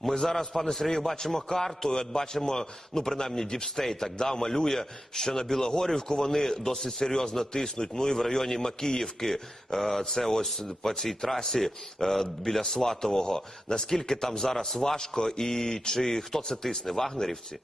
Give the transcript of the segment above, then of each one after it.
Ми зараз, пане Сергію, бачимо карту. От бачимо, ну принаймні Діпстейт так да, малює, що на Білогорівку вони досить серйозно тиснуть. Ну і в районі Макіївки, е, це ось по цій трасі е, біля Сватового. Наскільки там зараз важко, і чи хто це тисне? Вагнерівці?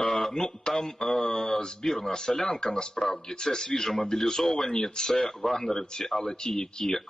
Е, Ну там е, збірна селянка насправді це свіжо мобілізовані, це вагнерівці, але ті, які е,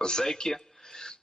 зеки.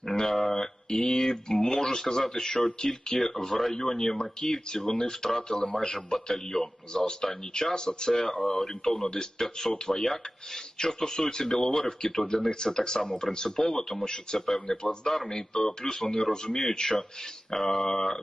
Е, і можу сказати, що тільки в районі Макіївці вони втратили майже батальйон за останній час. А це е, орієнтовно десь 500 вояк. Що стосується Білогорівки, то для них це так само принципово, тому що це певний плацдарм. І е, плюс вони розуміють, що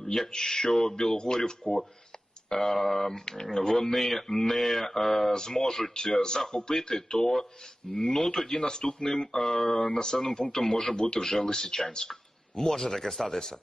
якщо Білогорівку вони не е, зможуть захопити, то ну тоді наступним е, населеним пунктом може бути вже Лисичанськ. Може таке статися.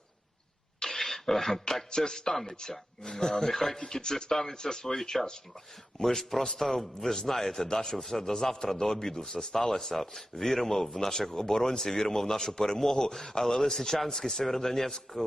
Е, Так це станеться. Е, Нехай тільки це станеться своєчасно. Ми ж просто ви ж знаєте, да, що все до завтра, до обіду все сталося. Віримо в наших оборонців, віримо в нашу перемогу. Але Лисичанськ і Сєвєродонецьк е,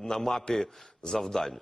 на мапі завдань.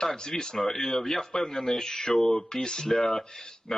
Так, звісно, я впевнений, що після е,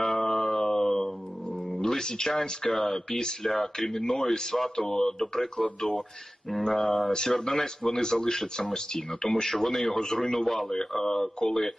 Лисичанська, після Кремінної, Сватого, до прикладу, е, Сєвєродонецьк вони залишать самостійно, тому що вони його зруйнували, е, коли.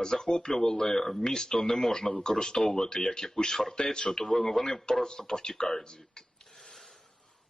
Захоплювали місто не можна використовувати як якусь фортецю, то вони просто повтікають звідти.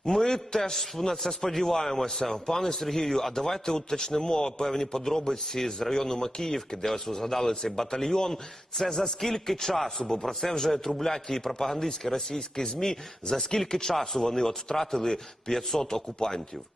Ми теж на це сподіваємося. Пане Сергію, а давайте уточнимо певні подробиці з району Макіївки, де ось згадали цей батальйон. Це за скільки часу? Бо про це вже трублять і пропагандистські російські змі. За скільки часу вони от втратили 500 окупантів?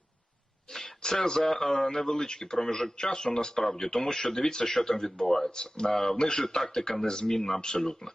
Це за е, невеличкий проміжок часу насправді, тому що дивіться, що там відбувається. Е, в них же тактика незмінна абсолютно.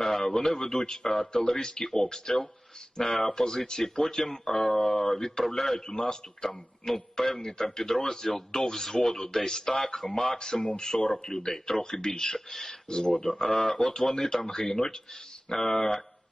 Е, вони ведуть артилерійський обстріл. Позиції потім відправляють у наступ там ну певний там підрозділ до взводу, десь так, максимум 40 людей, трохи більше зводу. Е, от вони там гинуть.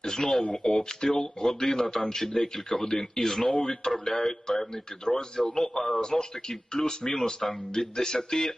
Знову обстріл, година там чи декілька годин, і знову відправляють певний підрозділ. Ну а знову ж таки, плюс-мінус там від 10 е,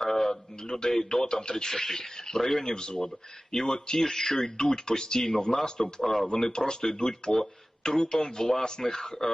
людей до там 30 в районі взводу. І от ті, що йдуть постійно в наступ, е, вони просто йдуть по трупам власних е,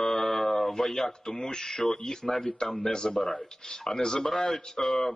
вояк, тому що їх навіть там не забирають. А не забирають. Е,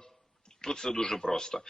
Тут це дуже просто.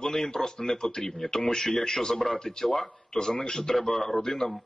Вони їм просто не потрібні, тому що якщо забрати тіла, то за них же треба родинам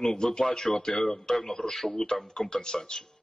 ну виплачувати е, певну грошову там компенсацію.